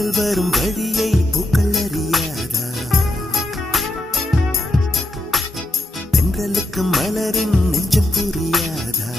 தென்றல் வரும் வழியை பூக்கள் அறியாதா? தென்றலுக்கு மலரின் நெஞ்சம் புரியாதா?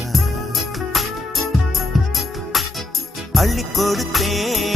அள்ளி கொடுத்தேன்.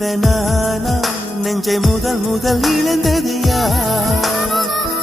அட நானா? நெஞ்சை முதல் முதல் இழந்தது யார்?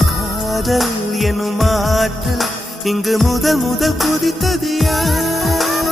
காதல் எனும் ஆற்றல் இங்கு முதல் முதல் குதித்தது யார்?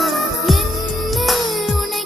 என்னில் உன்னை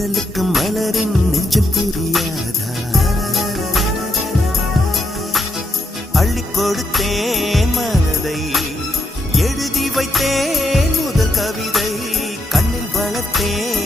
தென்றலுக்கு மலரின் நெஞ்சம் புரியாதா? அள்ளி கொடுத்தேன் மனதை எழுதி வைத்தேன் முதல் கவிதை கண்ணில் வளர்த்தேன்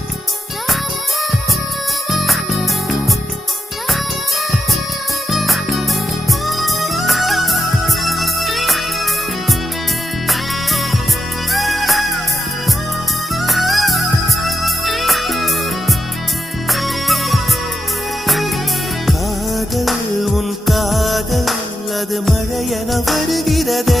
அது மழையென வருகிறதே.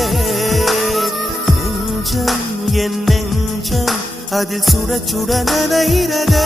நெஞ்சம் என் நெஞ்சம் அதில் சுட சுட நனைகிறதே.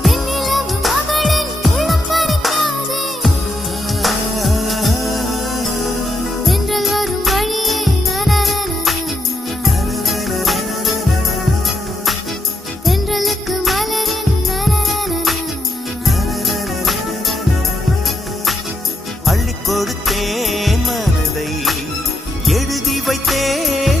பொருத்தி வைத்தேன்.